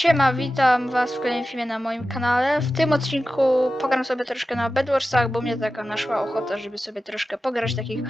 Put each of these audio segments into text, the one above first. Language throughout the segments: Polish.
Siema, witam was w kolejnym filmie na moim kanale. W tym odcinku pogram sobie troszkę na Bedwarsach, bo mnie taka naszła ochota, żeby sobie troszkę pograć takich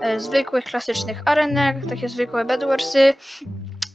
e, zwykłych, klasycznych arenek, takie zwykłe Bedwarsy.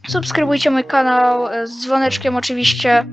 Subskrybujcie mój kanał e, z dzwoneczkiem oczywiście.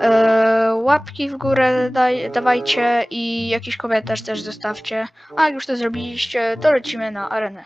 E, łapki w górę daj, dawajcie i jakiś komentarz też zostawcie. A jak już to zrobiliście, to lecimy na arenę.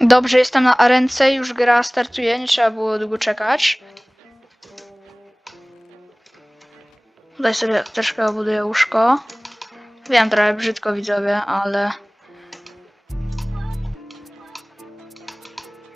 Dobrze, jestem na arence, już gra startuje, nie trzeba było długo czekać. Tutaj sobie troszkę obuduję łóżko. Wiem, trochę brzydko widzowie, ale...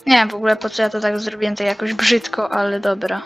Nie wiem w ogóle po co ja to tak zrobiłem, tak jakoś brzydko, ale dobra.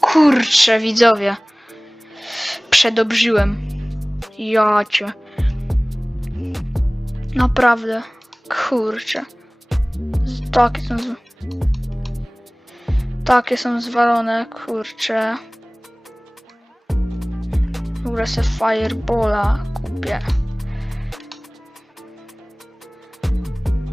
Kurczę, widzowie. Przedobrzyłem. Ja cię. Naprawdę. Kurczę. Takie są. Z... Takie są zwalone, kurczę. W ogóle se Firebola kupię.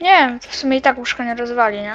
Nie to w sumie i tak łóżko nie rozwali, nie?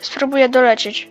Spróbuję dolecieć.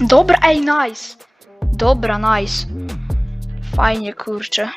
Dobra, ej, nice. Dobra, nice. Fajnie, kurczę.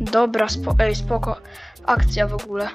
Dobra, spo, ej, spoko. Akcja w ogóle.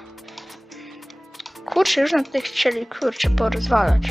Kurczę, już na tutaj chcieli, kurczę, porozwalać.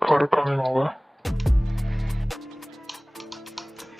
Karkany małe.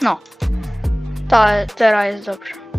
No. Ta, teraz jest dobrze.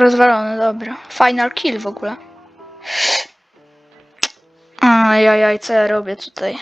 Rozwalony, dobra. Final kill w ogóle. Ajajaj, co ja robię tutaj?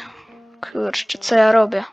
Kurczę, co ja robię?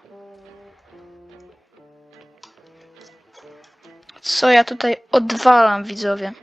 Co ja tutaj odwalam, widzowie?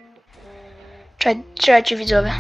Czekaj, czekajcie, widzowie.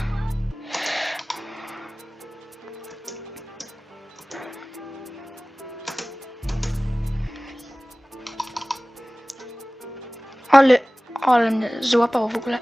Ale, mnie złapało w ogóle.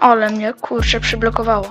Ale mnie, kurczę, przyblokowało.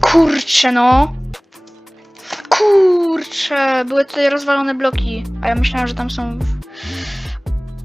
Kurczę, no. Kurczę, były tutaj rozwalone bloki, a ja myślałem, że tam są... w-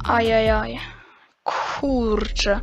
Ajajaj. Kurczę.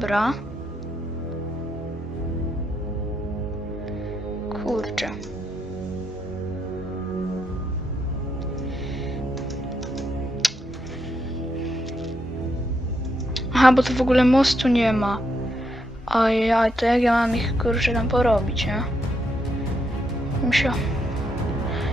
Dobra. Kurczę. Aha, bo to w ogóle mostu nie ma. Ojej, to jak ja mam ich kurczę tam porobić, nie? Musiał.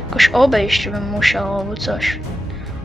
Jakoś obejść bym musiał albo coś.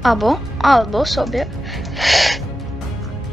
Albo, albo sobie.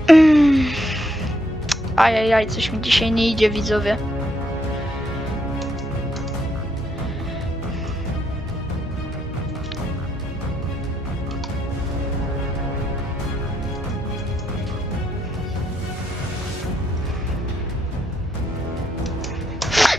Mm. Ajajaj, coś mi dzisiaj nie idzie, widzowie.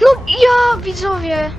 No ja, widzowie!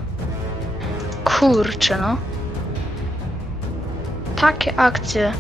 Kurczę, no. Takie akcje.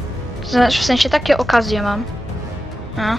W sensie takie okazje mam. A.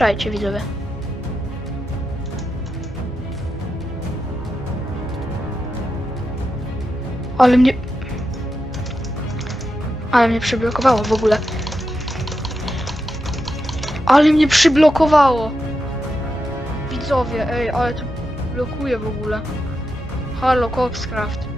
Czajcie, widzowie. Ale mnie... Ale mnie przyblokowało w ogóle. Ale mnie przyblokowało. Widzowie, ej, ale to blokuje w ogóle. Halo, Coxcraft.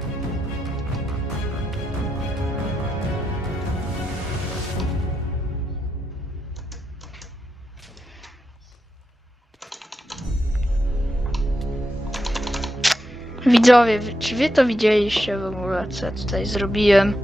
Widzowie, czy wy to widzieliście w ogóle, co ja tutaj zrobiłem?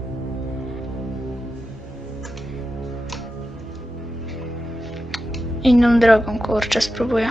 inną drogą, kurczę, spróbuję.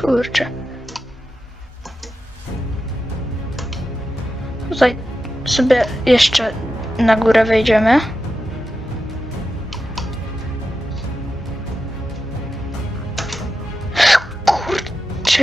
Kurczę. Tutaj sobie jeszcze na górę wejdziemy.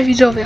Widzowie.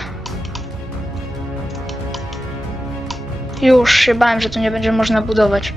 Już się bałem, że tu nie będzie można budować.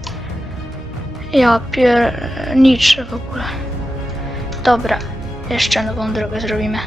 Ja pierniczę w ogóle. Dobra, jeszcze nową drogę zrobimy.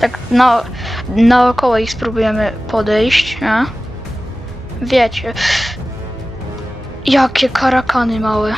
Tak na, naokoło ich spróbujemy podejść, nie? Wiecie. Jakie karakany małe.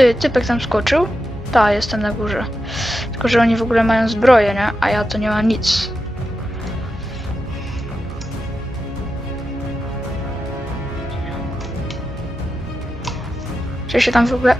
Ty, typek tam skoczył? Ta, jestem na górze. Tylko, że oni w ogóle mają zbroję, nie? A ja to nie mam nic. Czy się tam w ogóle...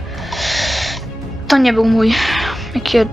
To nie był mój. Jakie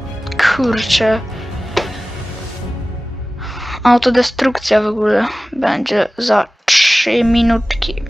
kurcze. Autodestrukcja w ogóle będzie za 3 minutki.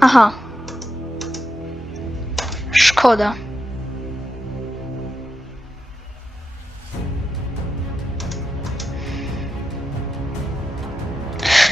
Aha. Szkoda.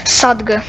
Sadgę.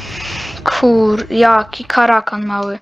Kur, jaki karakan mały.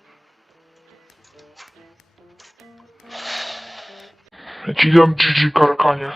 Ja ci dam karakanie.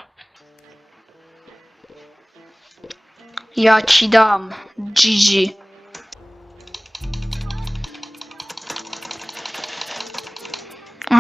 Ja ci dam. GG.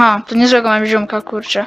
Aha, to niezłego mam ziomka, kurczę.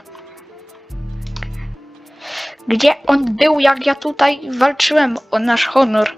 Gdzie on był, jak ja tutaj walczyłem o nasz honor?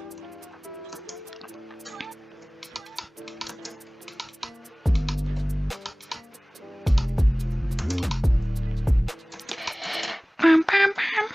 Pam, pam, pam.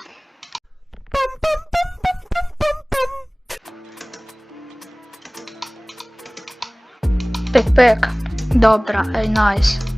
Pyk, pyk. Dobra, ej, nice.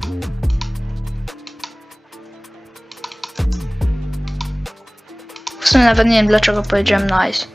Sumie nawet nie wiem dlaczego powiedziałem nice.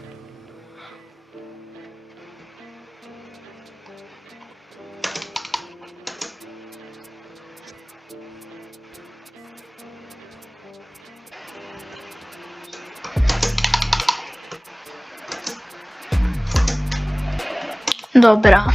Dobra.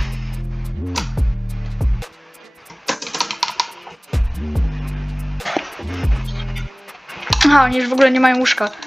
Aha, oni już w ogóle nie mają łóżka.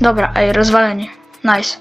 Dobra, ej, rozwaleni. Nice.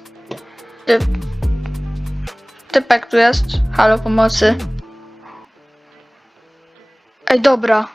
Typ. Typek tu jest. Halo, pomocy. Ej, dobra.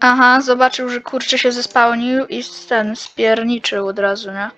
Aha, zobaczył, że kurczę się zespałnił i ten spierniczył od razu, nie?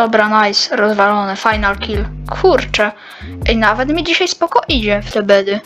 Dobra, nice, rozwalone, final kill. Kurczę, ej, nawet mi dzisiaj spoko idzie w te bedy.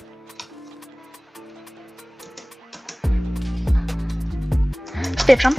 Spieprzam.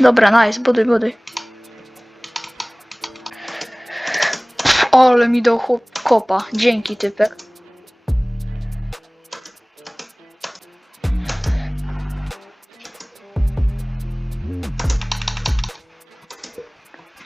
Dobra, nice, buduj, buduj. Ale mi dał kopa. Dzięki, typek.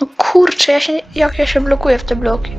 No kurczę, ja się, jak ja się blokuję w te bloki.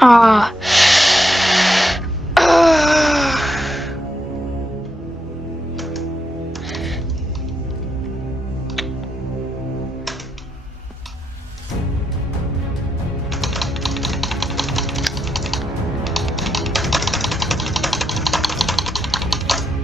Ah.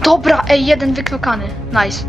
Dobra, ej, jeden wyklikany. Nice.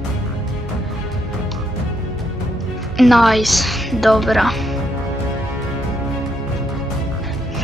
Nice, dobra.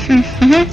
Mhm.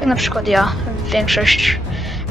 Jak na przykład ja, większość,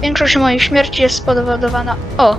większość mojej śmierci jest spowodowana, o,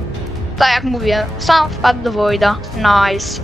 tak jak mówię, sam wpadł do Voida, nice,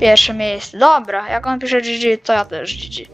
pierwsze miejsce, dobra, jak on pisze GG, to ja też GG,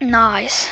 nice,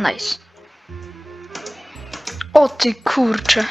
nice. O ty kurcze.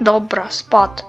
Dobra, spadł.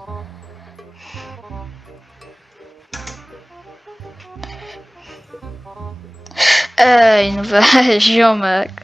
Ej, no weź, ziomek.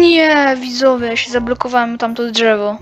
Nie, widzowie, ja się zablokowałem tam to drzewo.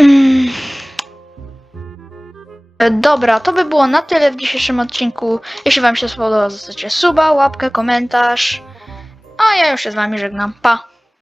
Mm. Dobra, to by było na tyle w dzisiejszym odcinku. Jeśli Wam się spodobało, zostawcie suba, łapkę, komentarz. A ja już się z Wami żegnam. Pa!